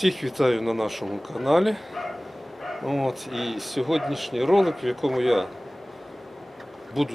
Всіх вітаю на нашому каналі. От, і сьогоднішній ролик, в якому я буду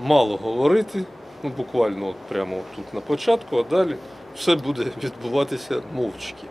мало говорити, ну буквально от прямо тут на початку, а далі все буде відбуватися мовчки.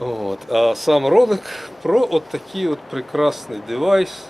От. А сам ролик про от такий от прекрасний девайс,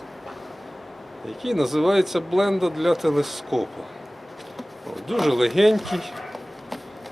який називається бленда для телескопу. От, дуже легенький,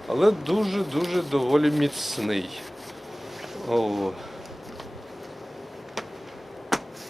але дуже-дуже доволі міцний. О.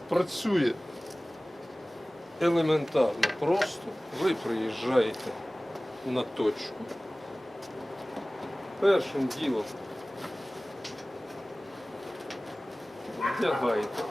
Працює елементарно просто. Ви приїжджаєте на точку. Першим ділом вдягаєте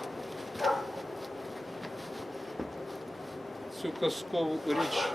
цю казкову річ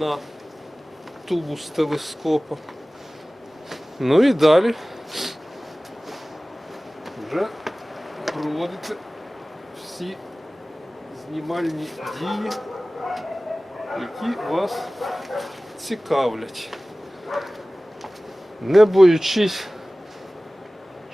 на тубус телескопа. Ну і далі вже проводите всі знімальні дії, які вас цікавлять. Не боючись,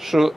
що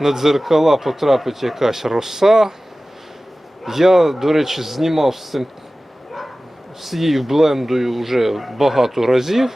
на дзеркала потрапить якась роса. Я, до речі, знімав з цим з цією блендою вже багато разів.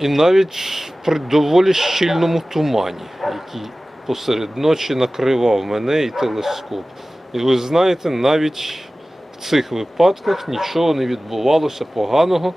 І навіть при доволі щільному тумані, який посеред ночі накривав мене і телескоп. І ви знаєте, навіть в цих випадках нічого не відбувалося поганого.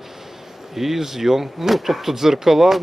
І зйом. Ну, тобто дзеркала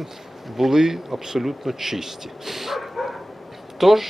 були абсолютно чисті. Тож,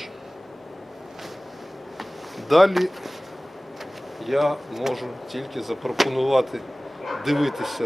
далі я можу тільки запропонувати дивитися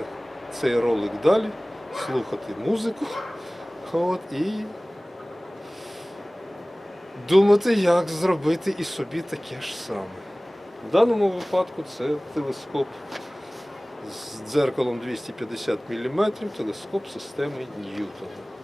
цей ролик далі, слухати музику от, і думати, як зробити і собі таке ж саме. В даному випадку це телескоп з дзеркалом 250 мм, телескоп системи Ньютона.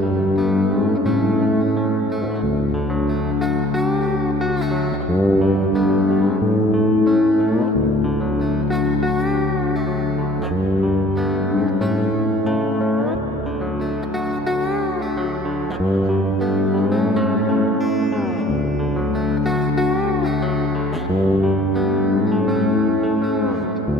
Música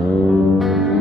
Música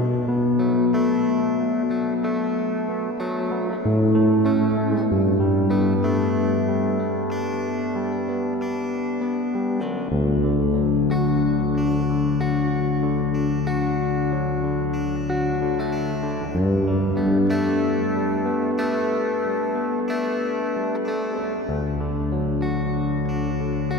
Thank you.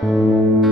Thank mm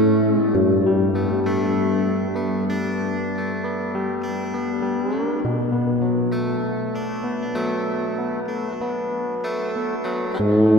-hmm. you.